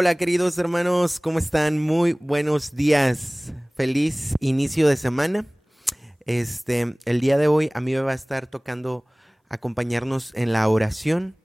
Hola queridos hermanos, ¿cómo están? Muy buenos días. Feliz inicio de semana. Este, el día de hoy a mí me va a estar tocando acompañarnos en la oración.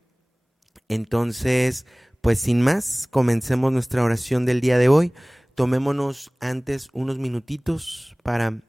Entonces, pues sin más, comencemos nuestra oración del día de hoy. Tomémonos antes unos minutitos para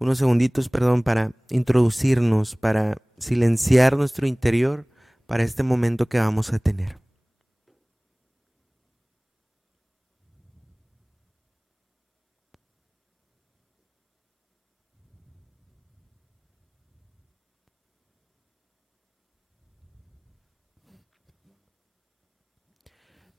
unos segunditos, perdón, para introducirnos, para silenciar nuestro interior para este momento que vamos a tener.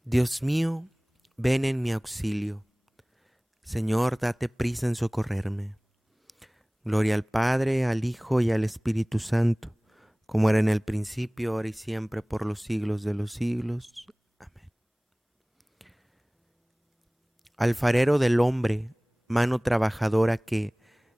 Dios mío, ven en mi auxilio. Señor, date prisa en socorrerme. Gloria al Padre, al Hijo y al Espíritu Santo, como era en el principio, ahora y siempre, por los siglos de los siglos. Amén. Alfarero del hombre, mano trabajadora que,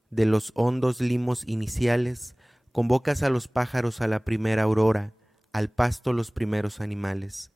de los hondos limos iniciales, convocas a los pájaros a la primera aurora, al pasto los primeros animales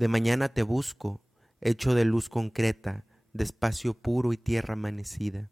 de mañana te busco, hecho de luz concreta, de espacio puro y tierra amanecida.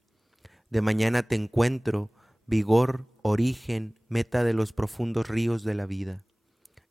De mañana te encuentro, vigor, origen, meta de los profundos ríos de la vida.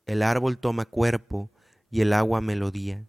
El árbol toma cuerpo y el agua melodía.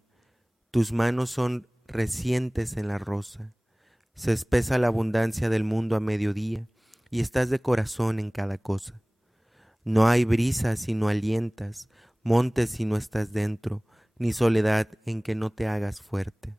Tus manos son recientes en la rosa. Se espesa la abundancia del mundo a mediodía y estás de corazón en cada cosa. No hay brisa si no alientas, montes si no estás dentro, ni soledad en que no te hagas fuerte.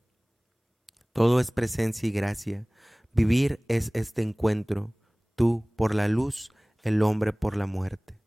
Todo es presencia y gracia. Vivir es este encuentro, tú por la luz, el hombre por la muerte.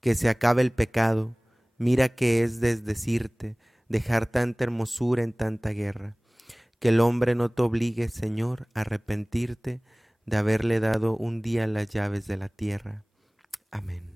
Que se acabe el pecado, mira que es desdecirte, dejar tanta hermosura en tanta guerra. Que el hombre no te obligue, Señor, a arrepentirte de haberle dado un día las llaves de la tierra. Amén.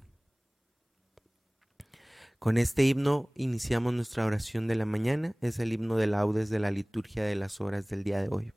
Con este himno iniciamos nuestra oración de la mañana. Es el himno de laudes de la liturgia de las horas del día de hoy.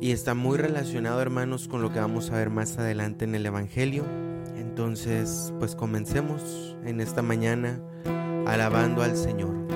Y está muy relacionado, hermanos, con lo que vamos a ver más adelante en el Evangelio. Entonces, pues comencemos en esta mañana alabando al Señor.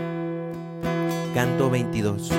Canto 22.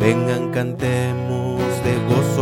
Vengan, cantemos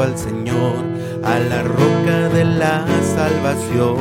al Señor, a la roca de la salvación.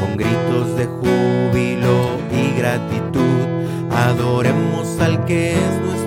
Con gritos de júbilo y gratitud, adoremos al que es nuestro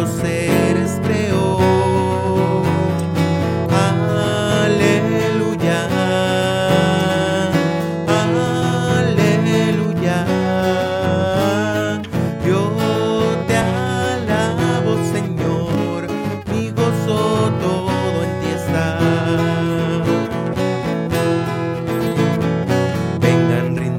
todos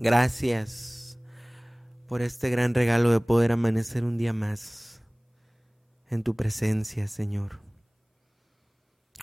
Gracias por este gran regalo de poder amanecer un día más en tu presencia, Señor.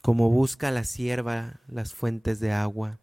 Como busca la sierva las fuentes de agua,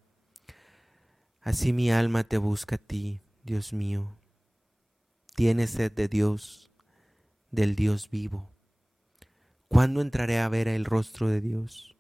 así mi alma te busca a ti, Dios mío. Tienes sed de Dios, del Dios vivo. ¿Cuándo entraré a ver el rostro de Dios?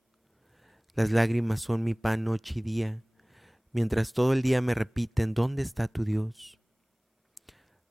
Las lágrimas son mi pan noche y día mientras todo el día me repiten, ¿dónde está tu Dios?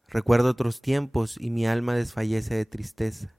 Recuerdo otros tiempos y mi alma desfallece de tristeza,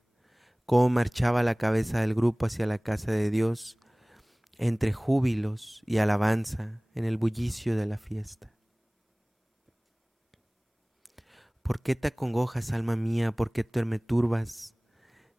cómo marchaba la cabeza del grupo hacia la casa de Dios, entre júbilos y alabanza en el bullicio de la fiesta. ¿Por qué te acongojas, alma mía? ¿Por qué te me turbas?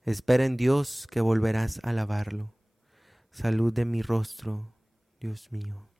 Espera en Dios que volverás a alabarlo. Salud de mi rostro, Dios mío.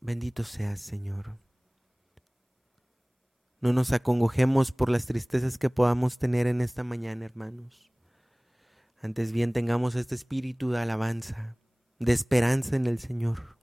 Bendito seas, Señor. No nos acongojemos por las tristezas que podamos tener en esta mañana, hermanos. Antes bien tengamos este espíritu de alabanza, de esperanza en el Señor,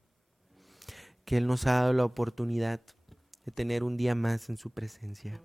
que Él nos ha dado la oportunidad de tener un día más en su presencia.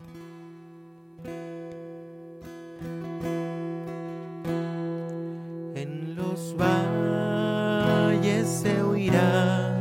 En los valles se oirá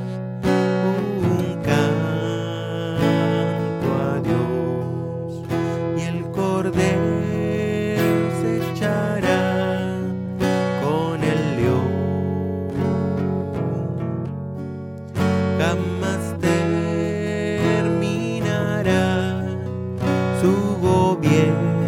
su gobierno.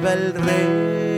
Por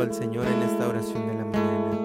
al Señor en esta oración de la mañana.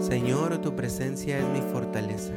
Señor, tu presencia es mi fortaleza.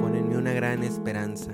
Pon en mí una gran esperanza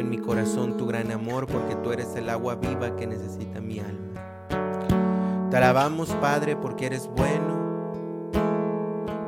en mi corazón tu gran amor porque tú eres el agua viva que necesita mi alma. Te alabamos, Padre, porque eres bueno,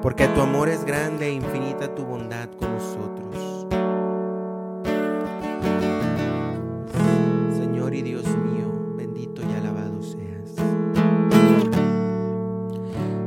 porque tu amor es grande e infinita tu bondad con nosotros. Señor y Dios mío, bendito y alabado seas.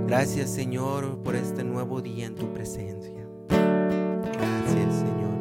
Gracias Señor por este nuevo día en tu presencia. Gracias Señor.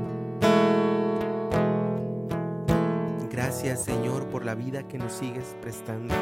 Gracias Señor por la vida que nos sigues prestando,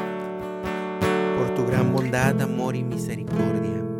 por tu gran bondad, amor y misericordia.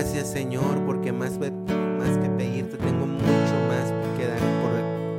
Gracias Señor porque más, más que pedirte tengo mucho más que dar,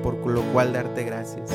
por, por lo cual darte gracias.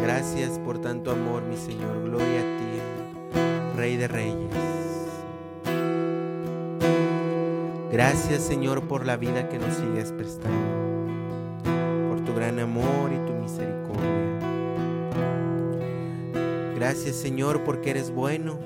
Gracias por tanto amor, mi Señor. Gloria a ti, Rey de Reyes. Gracias, Señor, por la vida que nos sigues prestando, por tu gran amor y tu misericordia. Gracias, Señor, porque eres bueno,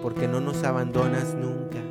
porque no nos abandonas nunca.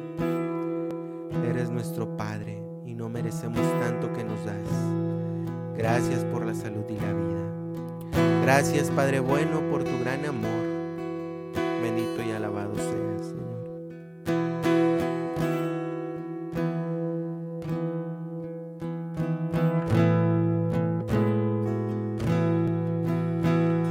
Nuestro Padre y no merecemos tanto que nos das. Gracias por la salud y la vida. Gracias Padre bueno por tu gran amor. Bendito y alabado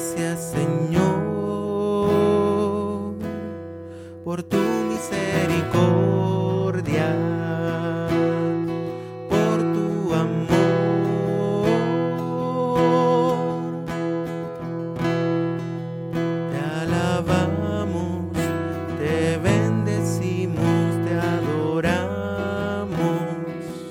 Señor,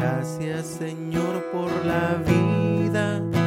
Gracias Señor por la vida.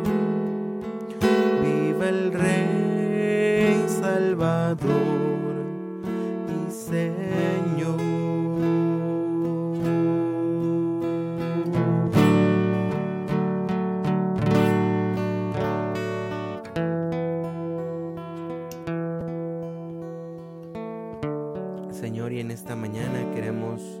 Y en esta mañana queremos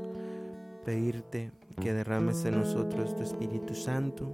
pedirte que derrames en nosotros tu Espíritu Santo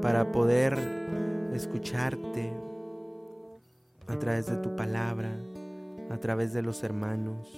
para poder escucharte a través de tu palabra, a través de los hermanos.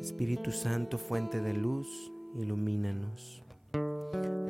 Espíritu Santo, fuente de luz, ilumínanos.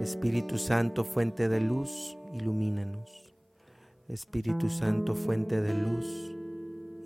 Espíritu Santo, fuente de luz, ilumínanos. Espíritu Santo, fuente de luz,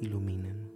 ilumínanos.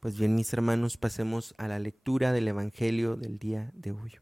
Pues bien, mis hermanos, pasemos a la lectura del Evangelio del día de hoy.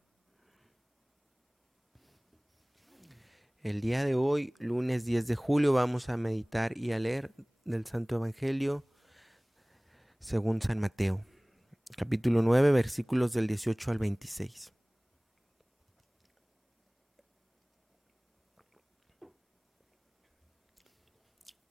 El día de hoy, lunes 10 de julio, vamos a meditar y a leer del Santo Evangelio según San Mateo, capítulo 9, versículos del 18 al 26.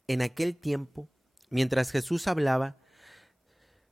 En aquel tiempo, mientras Jesús hablaba,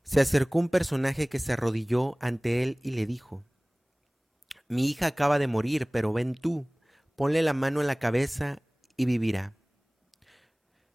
Se acercó un personaje que se arrodilló ante él y le dijo, Mi hija acaba de morir, pero ven tú, ponle la mano en la cabeza y vivirá.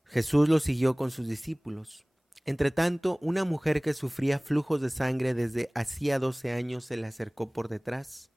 Jesús lo siguió con sus discípulos. Entretanto, una mujer que sufría flujos de sangre desde hacía doce años se le acercó por detrás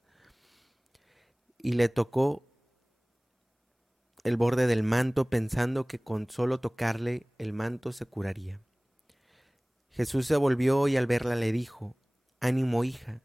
y le tocó el borde del manto pensando que con solo tocarle el manto se curaría. Jesús se volvió y al verla le dijo, Ánimo hija,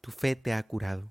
tu fe te ha curado.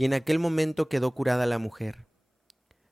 Y en aquel momento quedó curada la mujer.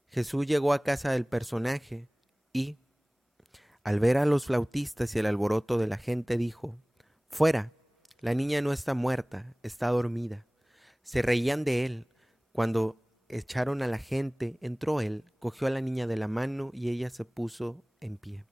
Jesús llegó a casa del personaje y, al ver a los flautistas y el alboroto de la gente, dijo, Fuera, la niña no está muerta, está dormida. Se reían de él. Cuando echaron a la gente, entró él, cogió a la niña de la mano y ella se puso en pie.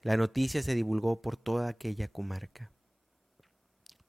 La noticia se divulgó por toda aquella comarca.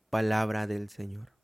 Palabra del Señor.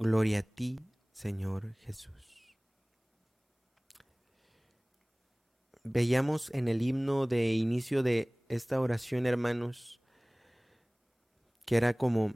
Gloria a ti, Señor Jesús. Veíamos en el himno de inicio de esta oración, hermanos, que era como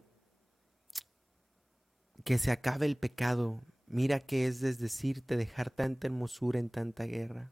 que se acabe el pecado. Mira que es desdecirte dejar tanta hermosura en tanta guerra.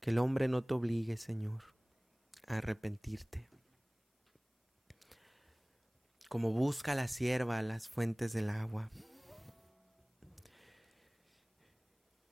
Que el hombre no te obligue, Señor arrepentirte. Como busca la sierva las fuentes del agua.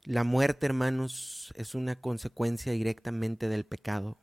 La muerte, hermanos, es una consecuencia directamente del pecado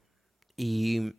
y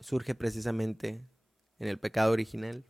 surge precisamente en el pecado original.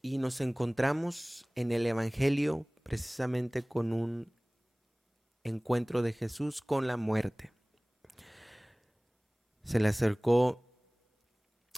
Y nos encontramos en el Evangelio precisamente con un encuentro de Jesús con la muerte se le acercó,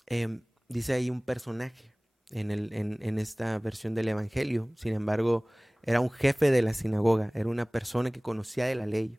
em, dice ahí un personaje en, el, en, esta versión del Evangelio, sin embargo, era un jefe de la sinagoga, era una persona que conocía de la ley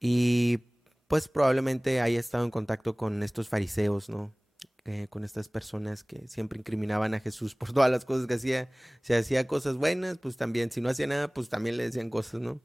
y pues probablemente haya estado en contacto con estos fariseos, ¿no? Eh, con estas personas que siempre incriminaban a Jesús por todas las cosas que hacía. Si hacía cosas buenas, pues también, si no hacía nada, pues también le decían cosas, ¿no?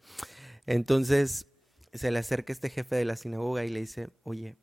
Entonces se le acerca este jefe de la sinagoga y le dice, oye,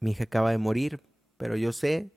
mi hija acaba de morir, pero yo sé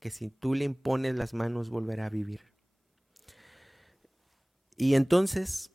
que si tú le impones las manos volverá a vivir. Y entonces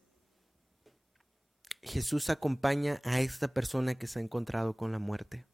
Jesús acompaña a esta persona que se ha encontrado con la muerte.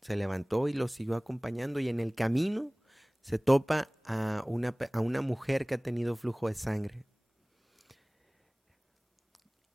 Se levantó y lo siguió acompañando y en el camino se topa a una, a una mujer que ha tenido flujo de sangre.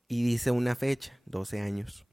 Y dice una fecha, 12 años.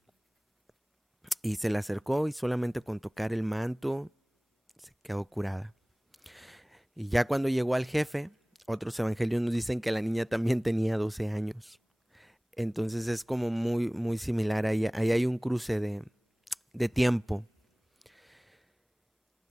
Y se le acercó y solamente con tocar el manto se quedó curada. Y ya cuando llegó al jefe, otros evangelios nos dicen que la niña también tenía 12 años. Entonces es como muy, muy similar. Ahí, ahí hay un cruce de, de tiempo.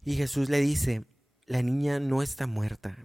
Y Jesús le dice, la niña no está muerta,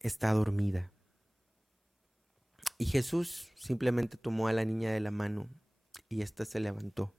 está dormida. Y Jesús simplemente tomó a la niña de la mano y ésta se levantó.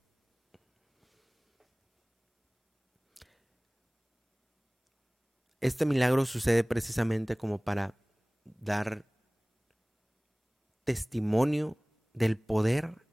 Este milagro sucede precisamente como para dar testimonio del poder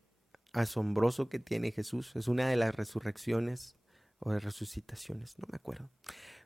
asombroso que tiene Jesús. Es una de las resurrecciones o de resucitaciones, no me acuerdo.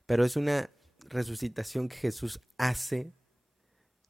Pero es una resucitación que Jesús hace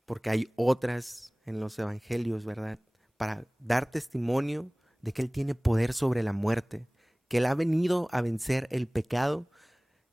porque hay otras en los evangelios, ¿verdad? Para dar testimonio de que Él tiene poder sobre la muerte, que Él ha venido a vencer el pecado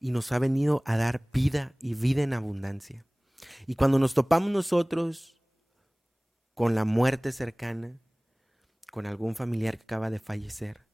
y nos ha venido a dar vida y vida en abundancia. Y cuando nos topamos nosotros con la muerte cercana, con algún familiar que acaba de fallecer,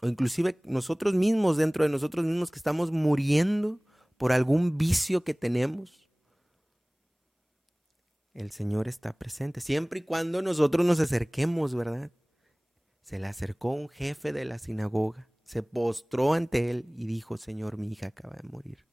o inclusive nosotros mismos, dentro de nosotros mismos que estamos muriendo por algún vicio que tenemos, el Señor está presente, siempre y cuando nosotros nos acerquemos, ¿verdad? Se le acercó un jefe de la sinagoga se postró ante él y dijo, Señor, mi hija acaba de morir.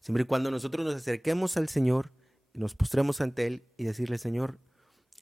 Siempre y cuando nosotros nos acerquemos al Señor nos postremos ante Él y decirle, Señor,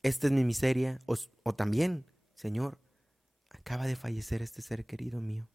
esta es mi miseria, o, o también, Señor, acaba de fallecer este ser querido mío.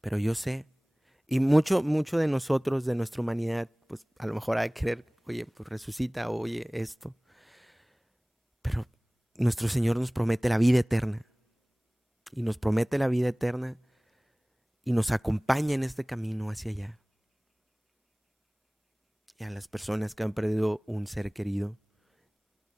Pero yo sé, y mucho, mucho de nosotros, de nuestra humanidad, pues a lo mejor hay que querer, oye, pues resucita, oye, esto. Pero nuestro Señor nos promete la vida eterna. Y nos promete la vida eterna y nos acompaña en este camino hacia allá. Y a las personas que han perdido un ser querido,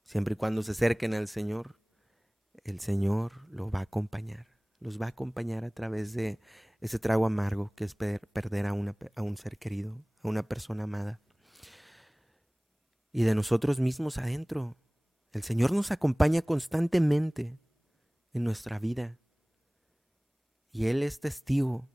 siempre y cuando se acerquen al Señor, el Señor lo va a acompañar, los va a acompañar a través de ese trago amargo que es perder a, a un ser querido, a una persona amada. Y de nosotros mismos adentro. El Señor nos acompaña constantemente en nuestra vida. Y Él es testigo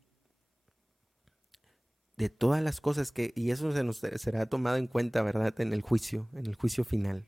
de todas las cosas que, y eso se nos será tomado en cuenta, ¿verdad? En el juicio, en el juicio final.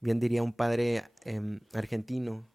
Bien diría un padre em, argentino,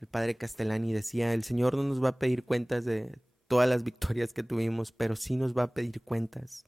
el padre Castellani decía, el Señor no nos va a pedir cuentas de todas las victorias que tuvimos, pero sí nos va a pedir cuentas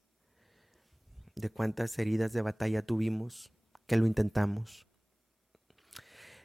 de cuántas heridas de batalla tuvimos, que lo intentamos.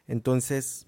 Entonces,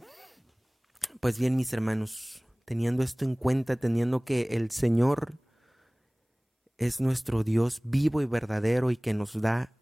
pues bien, mis hermanos, teniendo esto en cuenta, teniendo que el Señor es nuestro Dios vivo y verdadero y que nos da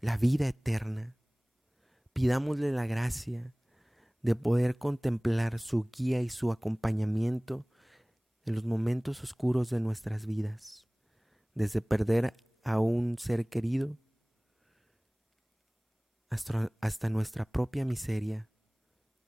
la vida eterna, pidámosle la gracia de poder contemplar su guía y su acompañamiento en los momentos oscuros de nuestras vidas, desde perder a un ser querido hasta, hasta nuestra propia miseria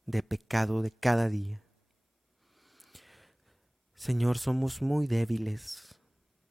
de pecado de cada día. Señor, somos muy débiles.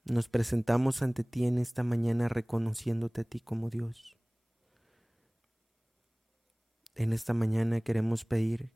Nos presentamos ante ti en esta mañana reconociéndote a ti como Dios. En esta mañana queremos pedir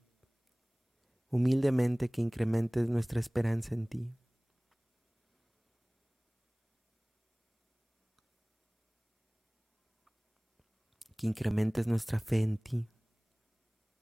humildemente que incrementes nuestra esperanza en ti. Que incrementes nuestra fe en ti,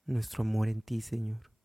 nuestro amor en ti, Señor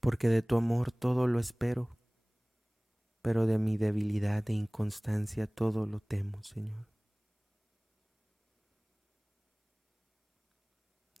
porque de tu amor todo lo espero, pero de mi debilidad e inconstancia todo lo temo, Señor.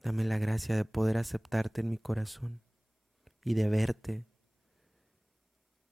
Dame la gracia de poder aceptarte en mi corazón y de verte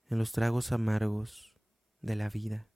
en los tragos amargos de la vida,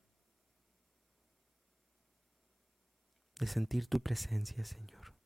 de sentir tu presencia, Señor.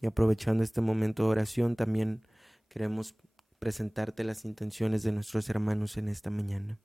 Y aprovechando este momento de oración, también Queremos presentarte las intenciones de nuestros hermanos en esta mañana.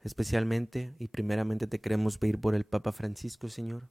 Especialmente y primeramente te queremos pedir por el Papa Francisco, Señor,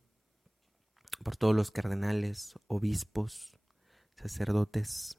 por todos los cardenales, obispos, sacerdotes,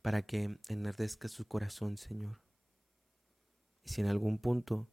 para que enardezca su corazón, Señor. Y si en algún punto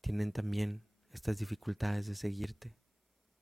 tienen también estas dificultades de seguirte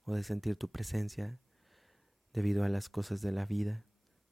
o de sentir tu presencia debido a las cosas de la vida,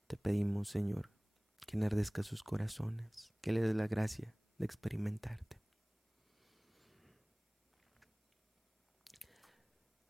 te pedimos, Señor, que enardezca sus corazones, que le des la gracia de experimentarte.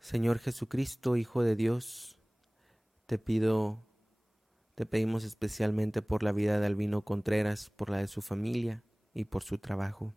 Señor Jesucristo, Hijo de Dios, te pido, te pedimos especialmente por la vida de Albino Contreras, por la de su familia y por su trabajo.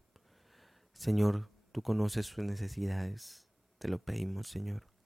Señor, tú conoces sus necesidades, te lo pedimos, Señor.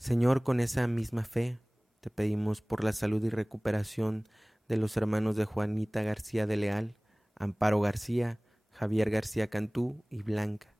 Señor, con esa misma fe, te pedimos por la salud y recuperación de los hermanos de Juanita García de Leal, Amparo García, Javier García Cantú y Blanca.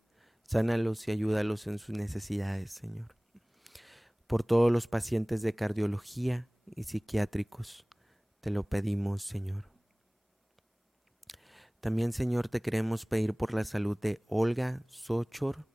Sánalos y ayúdalos en sus necesidades, Señor. Por todos los pacientes de cardiología y psiquiátricos, te lo pedimos, Señor. También, Señor, te queremos pedir por la salud de Olga Sochor,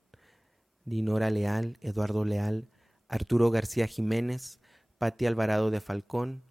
Dinora Leal, Eduardo Leal, Arturo García Jiménez, Pati Alvarado de Falcón,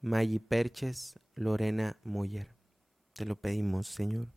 Maggi Perches, Lorena Moyer. Te lo pedimos, Señor.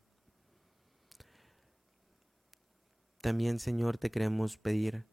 También, Señor, te queremos pedir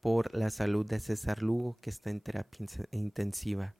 por la salud de César Lugo, que está en terapia intensiva.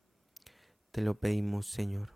Te lo pedimos, Señor.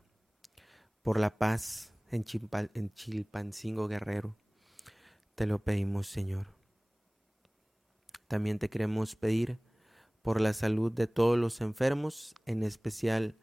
Por la paz en, en Chilpancingo Guerrero. Te lo pedimos, Señor. También te queremos pedir por la salud de todos los enfermos, en especial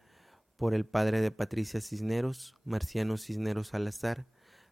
por el padre de Patricia Cisneros, Marciano Cisneros Salazar,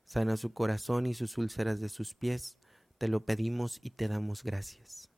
sana su corazón y sus úlceras de sus pies, te lo pedimos y te damos gracias.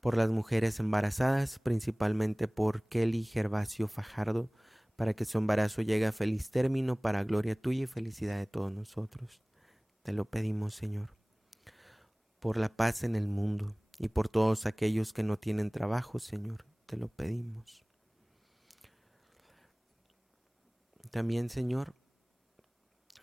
Por las mujeres embarazadas, principalmente por Kelly Gervasio Fajardo, para que su embarazo llegue a feliz término, para gloria tuya y felicidad de todos nosotros. Te lo pedimos, Señor. Por la paz en el mundo, y por todos aquellos que no tienen trabajo, Señor, te lo pedimos. También, Señor,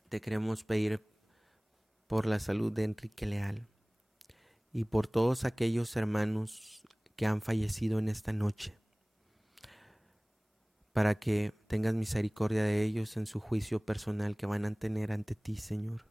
te queremos pedir por la salud de Enrique Leal y por todos aquellos hermanos que han fallecido en esta noche, para que tengas misericordia de ellos en su juicio personal que van a tener ante ti, Señor.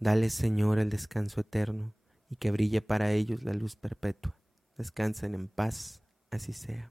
Dale, Señor, el descanso eterno y que brille para ellos la luz perpetua. Descansen en paz, así sea.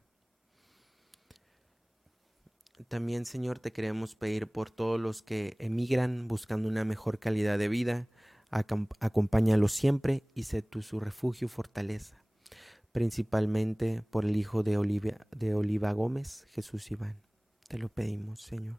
También, Señor, te queremos pedir por todos los que emigran buscando una mejor calidad de vida. Acompáñalos siempre y sé tú su refugio y fortaleza. Principalmente por el hijo de de Oliva Gómez, Jesús Iván. Te lo pedimos, Señor.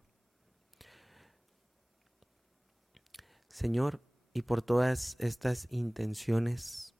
Señor, y por todas estas intenciones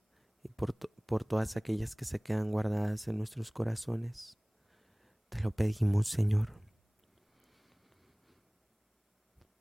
y por, por todas aquellas que se quedan guardadas en nuestros corazones, te lo pedimos, Señor.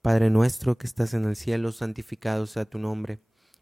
Padre nuestro que estás en el cielo, santificado sea tu nombre.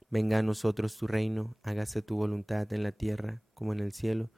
Venga a nosotros tu reino, hágase tu voluntad en la tierra como en el cielo.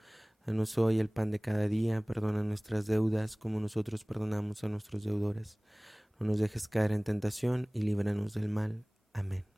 Danos hoy el pan de cada día, perdona nuestras deudas como nosotros perdonamos a nuestros deudores. No nos dejes caer en tentación y líbranos del mal. Amén.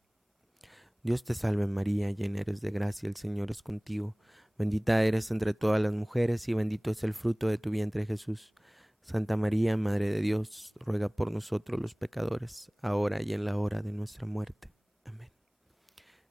Dios te salve María, llena eres de gracia, el Señor es contigo. Bendita eres entre todas las mujeres y bendito es el fruto de tu vientre Jesús. Santa María, Madre de Dios, ruega por nosotros los pecadores, ahora y en la hora de nuestra muerte. Amén.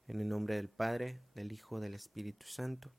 En el nombre del Padre, del Hijo, del Espíritu Santo.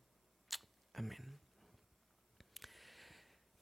Amén.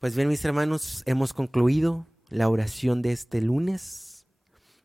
Pues bien, mis hermanos, hemos concluido la oración de este lunes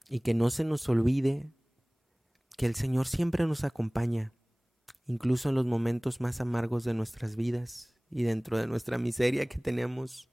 y que no se nos olvide que el Señor siempre nos acompaña, incluso en los momentos más amargos de nuestras vidas y dentro de nuestra miseria que tenemos,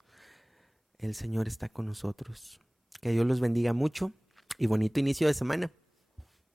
el Señor está con nosotros. Que Dios los bendiga mucho y bonito inicio de semana.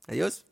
Adiós.